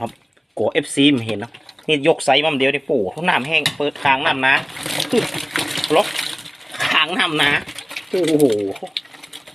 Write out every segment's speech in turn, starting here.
ครับกัวเอฟซีมเห็นนะนี่ยกไซส์มาเดียวนี่ปู่ทุกน้ำแห้งเปิดคางน้ำนะล็อกคางน้ำนะโอ้โห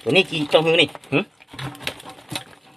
ตัวนี้กี่ตัวมือนี่หึ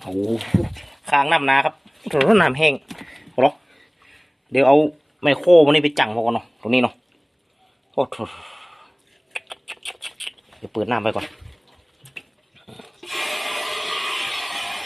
โอ้โหคางน้ำนะครับตัวน้ำแห้งล็อกเดี๋ยวเอาไมโครมันนี่ไปจังมาก่อนเนาะตรงนี้เนาะโอ้โหเดี๋ยวเปิดน้ำไปก่อน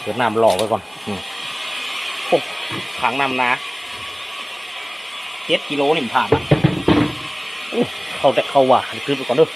เปิดน้ำหล่อไว้ก่อนอืม โอ้ขังน้ำนาเจ็ดกิโลนี่มันผ่านละโอ้เขาแต่เขาว่าขึ้นไปก่อนเด้อ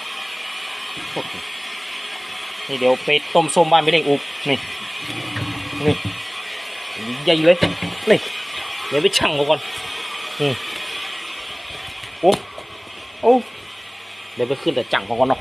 นี่เดี๋ยวไปต้มส้มบ้านไม่ได้อุบนี่นี่ใหญ่เลยนี่เดี๋ยวไปชั่งก่อนอืมโอ้โอ้เดี๋ยวไปขึ้นแต่จังก่อนเนาะ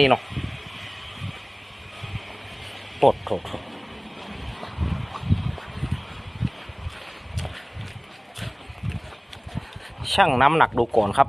นี่เนาะโทษโทษโทษ ช่างน้ำหนักดูก่อนครับ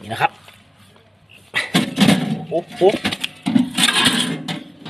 นี่นะครับโอ้โห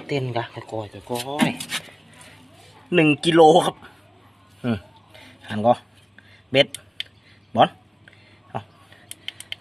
เต้นกะกะกอยกะกอยหนึ่งกิโลครับอืมหันก็เบ็ดบอล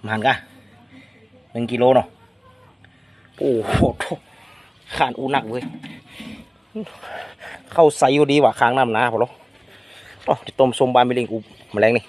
มาหันกะหนึ่งกิโลเนาะโอ้โหขานอูหนักเว้ย เข้าใส่อยู่ดีว่ะค้างน้ำนะพอแล้วต้มสมบานไปเลี้ยงกูแมลงนี่